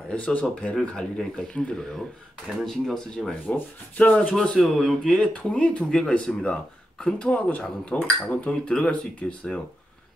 아, 애써서 배를 갈리려니까 힘들어요. 배는 신경 쓰지 말고. 자, 좋았어요. 여기에 통이 두 개가 있습니다. 큰 통하고 작은 통. 작은 통이 들어갈 수 있게 있어요.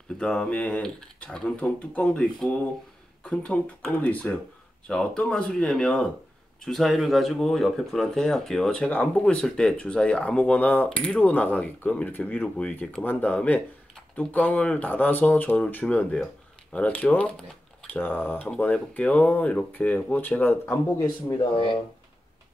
그 다음에 작은 통 뚜껑도 있고 큰 통 뚜껑도 있어요. 자, 어떤 마술이냐면 주사위를 가지고 옆에 분한테 할게요. 제가 안 보고 있을 때 주사위 아무거나 위로 나가게끔 이렇게 위로 보이게끔 한 다음에 뚜껑을 닫아서 저를 주면 돼요. 알았죠? 네. 자, 한번 해볼게요. 이렇게 하고 제가 안 보겠습니다. 네.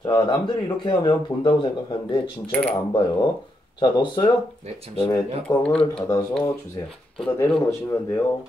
자, 남들이 이렇게 하면 본다고 생각하는데 진짜로 안 봐요. 자, 넣었어요? 네, 그다음에 잠시만요. 뚜껑을 닫아서 주세요. 거기다 내려놓으시면 돼요.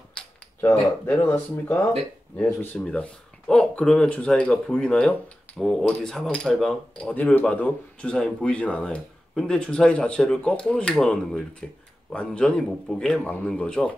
자, 네. 내려놨습니까? 네. 네, 좋습니다. 어, 그러면 주사위가 보이나요? 뭐 어디 사방팔방 어디를 봐도 주사위는 보이진 않아요. 근데 주사위 자체를 거꾸로 집어넣는 거예요, 이렇게. 완전히 못 보게 막는 거죠.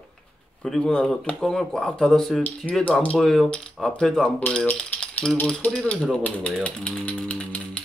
그리고 나서 뚜껑을 꽉 닫았어요. 뒤에도 안 보여요. 앞에도 안 보여요. 그리고 소리를 들어보는 거예요. 음.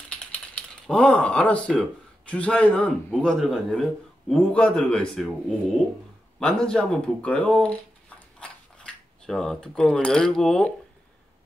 아, 알았어요. 주사위는 뭐가 들어가냐면 오가 들어가 있어요. 오. 맞는지 한번 볼까요? 자, 뚜껑을 열고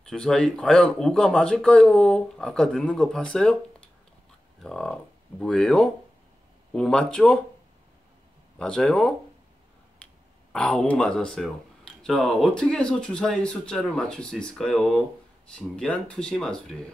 주사위 과연 오가 맞을까요? 아까 넣는 거 봤어요? 자, 뭐예요? 오 맞죠? 맞아요? 아, 오 맞았어요. 자, 어떻게 해서 주사위 숫자를 맞출 수 있을까요? 신기한 투시 마술이에요.